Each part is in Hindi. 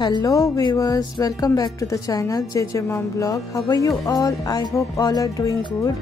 hello, viewers. Welcome back to the channel jj mom blog how are you all? I hope all are doing good.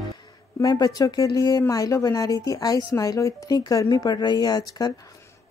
मैं बच्चों के लिए माइलो बना रही थी आइस माइलो इतनी गर्मी पड़ रही है आजकल।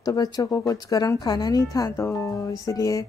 तो बच्चों को कुछ गर्म खाना नहीं था तो इसीलिए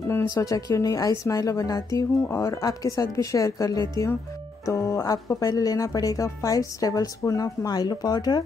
मैंने सोचा क्यों नहीं आइस माइलो बनाती हूँ और आपके साथ भी शेयर कर लेती हूँ। तो आपको पहले लेना पड़ेगा five tablespoon of Milo powder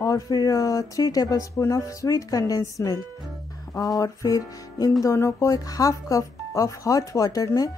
और फिर three tablespoon of sweet condense milk और फिर इन दोनों को एक half cup of hot water में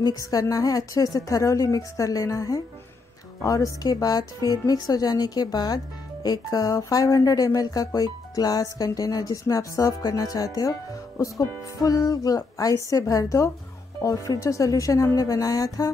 मिक्स करना है। अच्छे से थरोली मिक्स कर लेना है। और उसके बाद फिर मिक्स हो जाने के बाद एक 500 हंड्रेड का कोई ग्लास कंटेनर जिसमें आप सर्व करना चाहते हो, उसको फुल आइस से भर दो और फिर जो सोल्यूशन हमने बनाया था,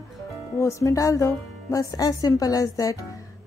वो उसमें डाल दो। बस एज सिंपल एज दैट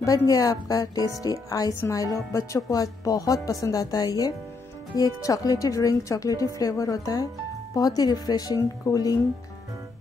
बन गया आपका टेस्टी आइस माइलो बच्चों को आज बहुत पसंद आता है ये। ये एक चॉकलेटी ड्रिंक, चॉकलेटी फ्लेवर होता है। बहुत ही रिफ्रेशिंग कूलिंग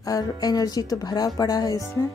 और एनर्जी तो भरा पड़ा है इसमें।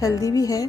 हेल्दी भी है।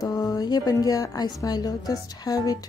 तो ये बन गया ice Milo just have it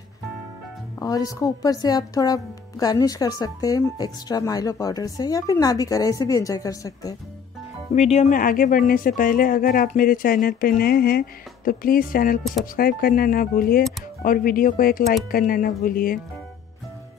और इसको ऊपर से आप थोड़ा गार्निश कर सकते हैं एक्स्ट्रा माइलो पाउडर से, या फिर ना भी करें ऐसे भी एंजॉय कर सकते हैं। वीडियो में आगे बढ़ने से पहले अगर आप मेरे चैनल पर नए हैं तो प्लीज़ चैनल को सब्सक्राइब करना ना भूलिए और वीडियो को एक लाइक करना ना भूलिए।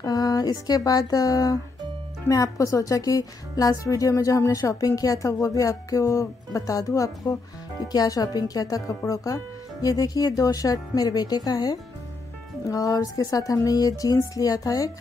इसके बाद मैं आपको सोचा कि लास्ट वीडियो में जो हमने शॉपिंग किया था, वो भी आपको बता दूँ आपको कि क्या शॉपिंग किया था कपड़ों का। ये देखिए, ये दो शर्ट मेरे बेटे का है और उसके साथ हमने ये जीन्स लिया था एक।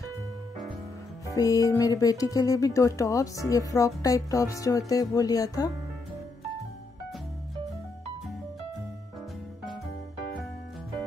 फिर मेरी बेटी के लिए भी दो टॉप्स ये फ्रॉक टाइप टॉप्स जो होते हैं, वो लिया था।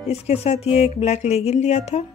इसके साथ ये एक ब्लैक लेगिन लिया था।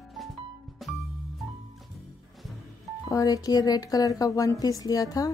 और एक ये रेड कलर का वन पीस लिया था।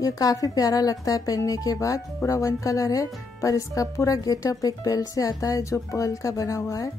ये काफ़ी प्यारा लगता है पहनने के बाद। पूरा वन कलर है, पर इसका पूरा गेटअप एक बेल्ट से आता है, जो पर्ल का बना हुआ है।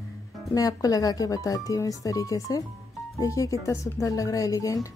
मैं आपको लगा के बताती हूँ इस तरीके से। देखिए कितना सुंदर लग रहा है एलिगेंट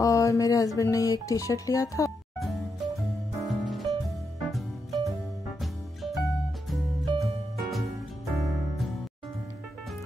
और मेरे हस्बैंड ने ये एक टी शर्ट लिया था।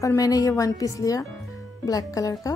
और मैंने ये वन पीस लिया ब्लैक कलर का।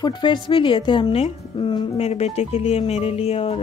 फुटवेयर्स भी लिए थे हमने मेरे बेटे के लिए, मेरे लिए और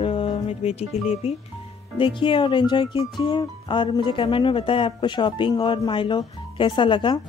मेरी बेटी के लिए भी। देखिए और एंजॉय कीजिए और मुझे कमेंट में बताएँ आपको शॉपिंग और माइलो कैसा लगा।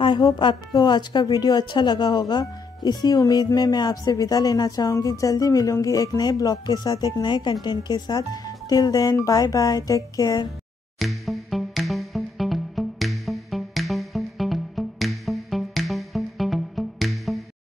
आई होप आपको आज का वीडियो अच्छा लगा होगा। इसी उम्मीद में मैं आपसे विदा लेना चाहूँगी। जल्दी मिलूँगी एक नए ब्लॉग के साथ, एक नए कंटेंट के साथ। Till then bye bye take care